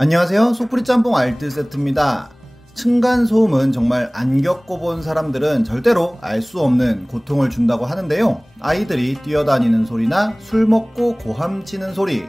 안녕하세요. 소프리 짬뽕 알뜰 세트입니다. 층간 소음은 정말 안 겪어본 사람들은 절대로 알 수 없는 고통을 준다고 하는데요. 아이들이 뛰어다니는 소리나 술 먹고 고함 치는 소리,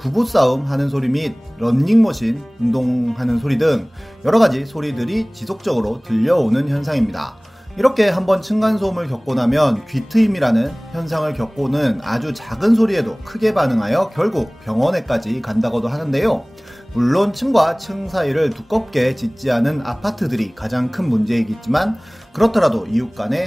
부부싸움 하는 소리 및 런닝머신 운동하는 소리 등 여러 가지 소리들이 지속적으로 들려오는 현상입니다. 이렇게 한번 층간소음을 겪고 나면 귀트임이라는 현상을 겪고는 아주 작은 소리에도 크게 반응하여 결국 병원에까지 간다고도 하는데요. 물론 층과 층 사이를 두껍게 짓지 않은 아파트들이 가장 큰 문제이겠지만 그렇더라도 이웃 간에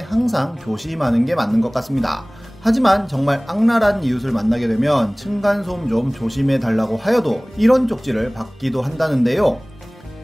항상 조심하는 게 맞는 것 같습니다. 하지만 정말 악랄한 이웃을 만나게 되면 층간소음 좀 조심해 달라고 하여도 이런 쪽지를 받기도 한다는데요.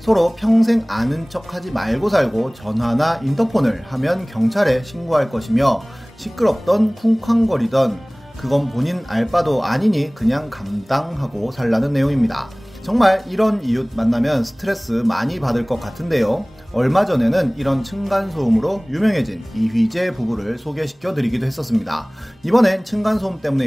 서로 평생 아는 척 하지 말고 살고 전화나 인터폰을 하면 경찰에 신고할 것이며 시끄럽던 쿵쾅거리던 그건 본인 알바도 아니니 그냥 감당하고 살라는 내용입니다. 정말 이런 이웃 만나면 스트레스 많이 받을 것 같은데요. 얼마 전에는 이런 층간소음으로 유명해진 이휘재 부부를 소개시켜 드리기도 했었습니다. 이번엔 층간소음 때문에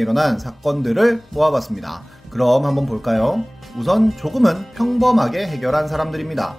일어난 사건들을 모아봤습니다. 그럼 한번 볼까요? 우선 조금은 평범하게 해결한 사람들입니다.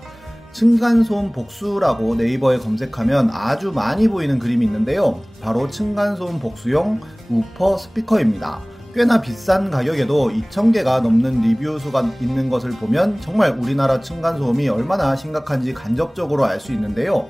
층간소음 복수라고 네이버에 검색하면 아주 많이 보이는 그림이 있는데요. 바로 층간소음 복수용 우퍼 스피커입니다. 꽤나 비싼 가격에도 2,000개가 넘는 리뷰 수가 있는 것을 보면 정말 우리나라 층간소음이 얼마나 심각한지 간접적으로 알 수 있는데요.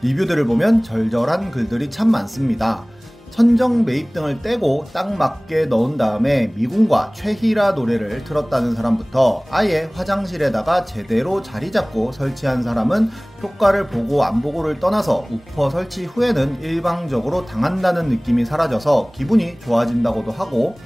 리뷰들을 보면 절절한 글들이 참 많습니다. 천정 매입 등을 떼고 딱 맞게 넣은 다음에 미군과 최희라 노래를 틀었다는 사람부터 아예 화장실에다가 제대로 자리 잡고 설치한 사람은 효과를 보고 안 보고를 떠나서 우퍼 설치 후에는 일방적으로 당한다는 느낌이 사라져서 기분이 좋아진다고도 하고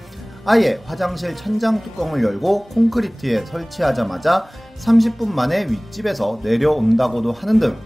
아예 화장실 천장 뚜껑을 열고 콘크리트에 설치하자마자 30분 만에 윗집에서 내려온다고도 하는 등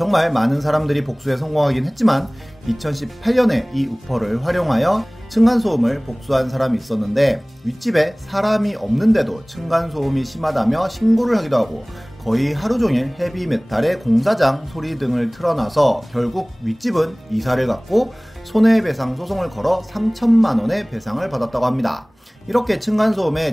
정말 많은 사람들이 복수에 성공하긴 했지만 2018년에 이 우퍼를 활용하여 층간소음을 복수한 사람이 있었는데 윗집에 사람이 없는데도 층간소음이 심하다며 신고를 하기도 하고 거의 하루 종일 헤비메탈의 공사장 소리 등을 틀어놔서 결국 윗집은 이사를 갔고 손해배상 소송을 걸어 3천만 원의 배상을 받았다고 합니다. 이렇게 층간소음에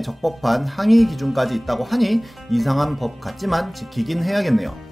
적법한 항의 기준까지 있다고 하니 이상한 법 같지만 지키긴 해야겠네요.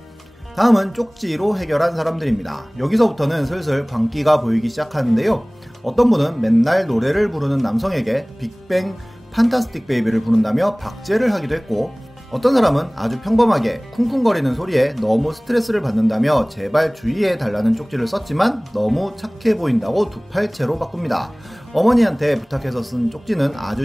다음은 쪽지로 해결한 사람들입니다. 여기서부터는 슬슬 광기가 보이기 시작하는데요. 어떤 분은 맨날 노래를 부르는 남성에게 빅뱅 판타스틱 베이비를 부른다며 박제를 하기도 했고 어떤 사람은 아주 평범하게 쿵쿵거리는 소리에 너무 스트레스를 받는다며 제발 주의해 달라는 쪽지를 썼지만 너무 착해 보인다고 두 팔째로 바꿉니다. 어머니한테 부탁해서 쓴 쪽지는 아주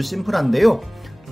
심플한데요.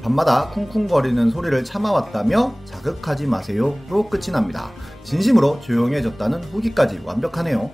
밤마다 쿵쿵거리는 소리를 참아왔다며 자극하지 마세요로 끝이 납니다. 진심으로 조용해졌다는 후기까지 완벽하네요.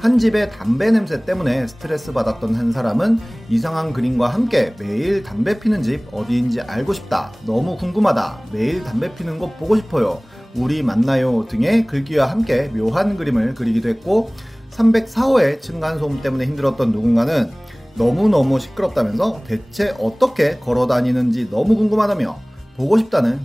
한 집의 담배 냄새 때문에 스트레스 받았던 한 사람은 이상한 그림과 함께 매일 담배 피는 집 어디인지 알고 싶다. 너무 궁금하다. 매일 담배 피는 곳 보고 싶어요. 우리 만나요 등의 글귀와 함께 묘한 그림을 그리기도 했고 304호의 층간소음 때문에 힘들었던 누군가는 너무너무 시끄럽다면서 대체 어떻게 걸어 다니는지 너무 궁금하다며 보고 싶다는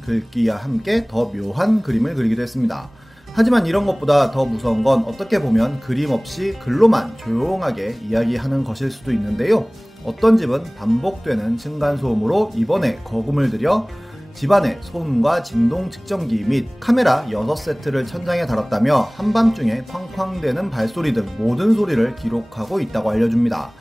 글귀와 함께 더 묘한 그림을 그리기도 했습니다. 하지만 이런 것보다 더 무서운 건 어떻게 보면 그림 없이 글로만 조용하게 이야기하는 것일 수도 있는데요. 어떤 집은 반복되는 층간소음으로 이번에 거금을 들여 집안에 소음과 진동 측정기 및 카메라 6세트를 천장에 달았다며 한밤중에 쾅쾅대는 발소리 등 모든 소리를 기록하고 있다고 알려줍니다.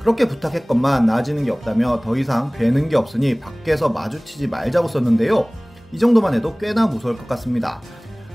그렇게 부탁했건만 나아지는 게 없다며 더 이상 되는 게 없으니 밖에서 마주치지 말자고 썼는데요. 이 정도만 해도 꽤나 무서울 것 같습니다.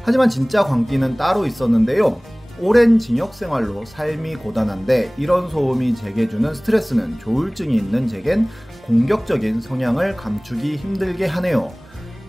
하지만 진짜 광기는 따로 있었는데요. 오랜 징역 생활로 삶이 고단한데 이런 소음이 제게 주는 스트레스는 조울증이 있는 제겐 공격적인 성향을 감추기 힘들게 하네요.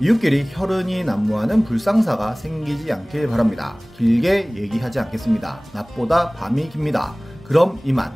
이웃끼리 혈흔이 난무하는 불상사가 생기지 않길 바랍니다. 길게 얘기하지 않겠습니다. 낮보다 밤이 깁니다. 그럼 이만.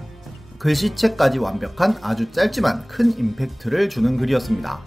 글씨체까지 완벽한 아주 짧지만 큰 임팩트를 주는 글이었습니다.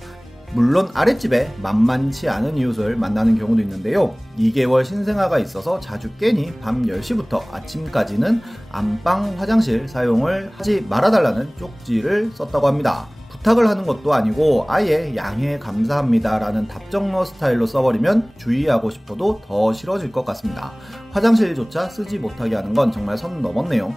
물론 아랫집에 만만치 않은 이웃을 만나는 경우도 있는데요. 2개월 신생아가 있어서 자주 깨니 밤 10시부터 아침까지는 안방 화장실 사용을 하지 말아달라는 쪽지를 썼다고 합니다. 부탁을 하는 것도 아니고 아예 양해 감사합니다 라는 답정너 스타일로 써버리면 주의하고 싶어도 더 싫어질 것 같습니다. 화장실조차 쓰지 못하게 하는 건 정말 선 넘었네요.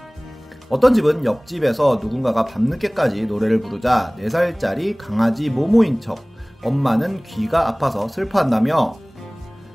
어떤 집은 옆집에서 누군가가 밤늦게까지 노래를 부르자 4살짜리 강아지 모모인 척 엄마는 귀가 아파서 슬퍼한다며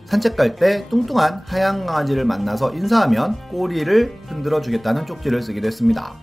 산책 갈 때 뚱뚱한 하얀 강아지를 만나서 인사하면 꼬리를 흔들어 주겠다는 쪽지를 쓰기도 했습니다.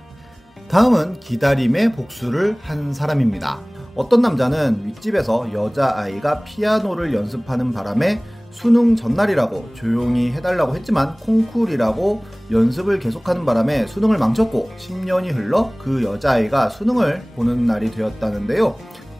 다음은 기다림의 복수를 한 사람입니다. 어떤 남자는 윗집에서 여자아이가 피아노를 연습하는 바람에 수능 전날이라고 조용히 해달라고 했지만 콩쿨이라고 연습을 계속하는 바람에 수능을 망쳤고 10년이 흘러 그 여자아이가 수능을 보는 날이 되었다는데요.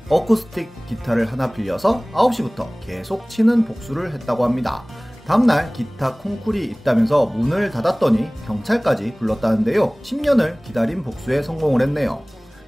어쿠스틱 기타를 하나 빌려서 9시부터 계속 치는 복수를 했다고 합니다. 다음날 기타 콩쿨이 있다면서 문을 닫았더니 경찰까지 불렀다는데요. 10년을 기다린 복수에 성공을 했네요.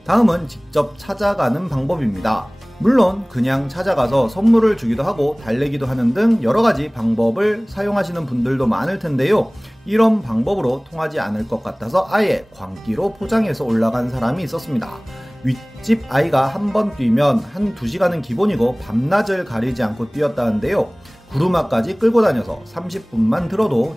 다음은 직접 찾아가는 방법입니다. 물론 그냥 찾아가서 선물을 주기도 하고 달래기도 하는 등 여러 가지 방법을 사용하시는 분들도 많을 텐데요. 이런 방법으로 통하지 않을 것 같아서 아예 광기로 포장해서 올라간 사람이 있었습니다. 윗집 아이가 한 번 뛰면 한 2시간은 기본이고 밤낮을 가리지 않고 뛰었다는데요. 구루마까지 끌고 다녀서 30분만 들어도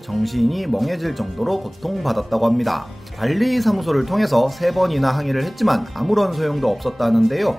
정신이 멍해질 정도로 고통받았다고 합니다. 관리사무소를 통해서 3번이나 항의를 했지만 아무런 소용도 없었다는데요.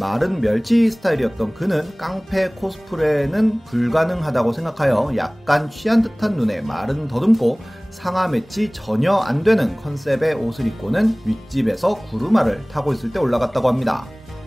마른 멸치 스타일이었던 그는 깡패 코스프레는 불가능하다고 생각하여 약간 취한 듯한 눈에 말은 더듬고 상하 매치 전혀 안 되는 컨셉의 옷을 입고는 윗집에서 구루마를 타고 있을 때 올라갔다고 합니다.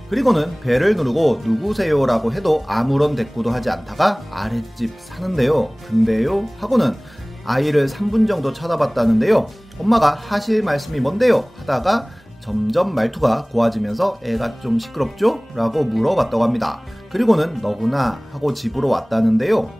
그리고는 배를 누르고 누구세요라고 해도 아무런 대꾸도 하지 않다가 아랫집 사는데요. 근데요? 하고는 아이를 3분 정도 쳐다봤다는데요. 엄마가 하실 말씀이 뭔데요? 하다가 점점 말투가 고와지면서 애가 좀 시끄럽죠? 라고 물어봤다고 합니다. 그리고는 너구나 하고 집으로 왔다는데요.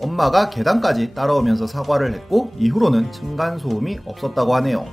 엄마가 계단까지 따라오면서 사과를 했고 이후로는 층간소음이 없었다고 하네요.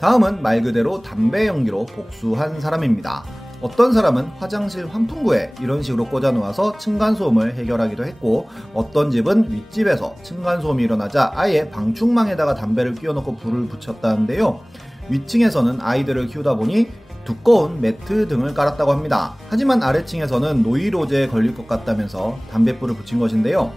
다음은 말 그대로 담배 연기로 복수한 사람입니다. 어떤 사람은 화장실 환풍구에 이런 식으로 꽂아 놓아서 층간소음을 해결하기도 했고 어떤 집은 윗집에서 층간소음이 일어나자 아예 방충망에다가 담배를 끼워놓고 불을 붙였다는데요. 위층에서는 아이들을 키우다 보니 두꺼운 매트 등을 깔았다고 합니다. 하지만 아래층에서는 노이로제에 걸릴 것 같다면서 담뱃불을 붙인 것인데요.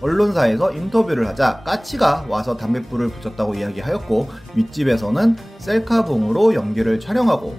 언론사에서 인터뷰를 하자 까치가 와서 담뱃불을 붙였다고 이야기하였고 윗집에서는 셀카봉으로 연기를 촬영하고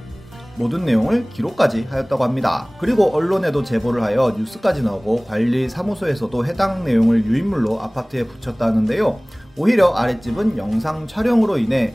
모든 내용을 기록까지 하였다고 합니다. 그리고 언론에도 제보를 하여 뉴스까지 나오고 관리 사무소에서도 해당 내용을 유인물로 아파트에 붙였다는데요. 오히려 아랫집은 영상 촬영으로 인해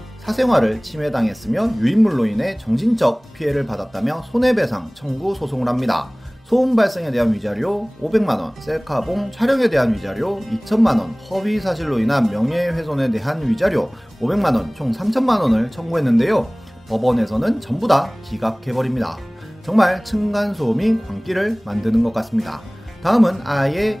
사생활을 침해당했으며 유인물로 인해 정신적 피해를 받았다며 손해배상 청구 소송을 합니다. 소음 발생에 대한 위자료 500만원, 셀카봉 촬영에 대한 위자료 2천만원, 허위 사실로 인한 명예훼손에 대한 위자료 500만원, 총 3천만원을 청구했는데요. 법원에서는 전부 다 기각해버립니다. 정말 층간소음이 광기를 만드는 것 같습니다. 다음은 아예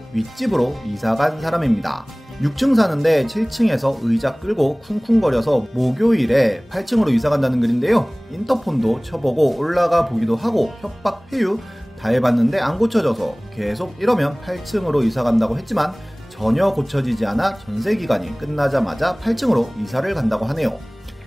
윗집으로 이사간 사람입니다. 6층 사는데 7층에서 의자 끌고 쿵쿵거려서 목요일에 8층으로 이사 간다는 글인데요. 인터폰도 쳐보고 올라가 보기도 하고 협박 회유 다 해봤는데 안 고쳐져서 계속 이러면 8층으로 이사 간다고 했지만 전혀 고쳐지지 않아 전세 기간이 끝나자마자 8층으로 이사를 간다고 하네요.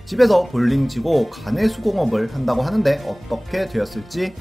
집에서 볼링 치고 간의 수공업을 한다고 하는데 어떻게 되었을지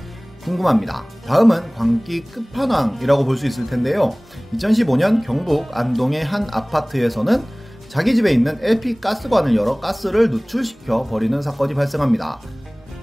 궁금합니다. 다음은 광기 끝판왕이라고 볼 수 있을 텐데요. 2015년 경북 안동의 한 아파트에서는 자기 집에 있는 LP 가스관을 열어 가스를 누출시켜 버리는 사건이 발생합니다.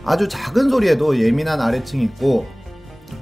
아주 작은 소리에도 예민한 아래층이 있고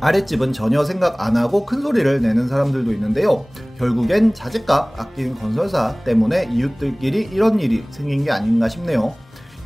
아랫집은 전혀 생각 안 하고 큰 소리를 내는 사람들도 있는데요. 결국엔 자재값 아끼는 건설사 때문에 이웃들끼리 이런 일이 생긴 게 아닌가 싶네요.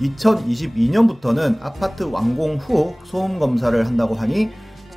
2022년부터는 아파트 완공 후 소음 검사를 한다고 하니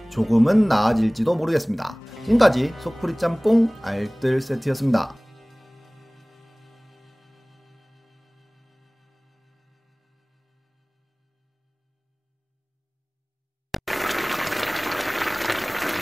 조금은 나아질지도 모르겠습니다. 지금까지 속풀이 짬뽕 알뜰 세트였습니다.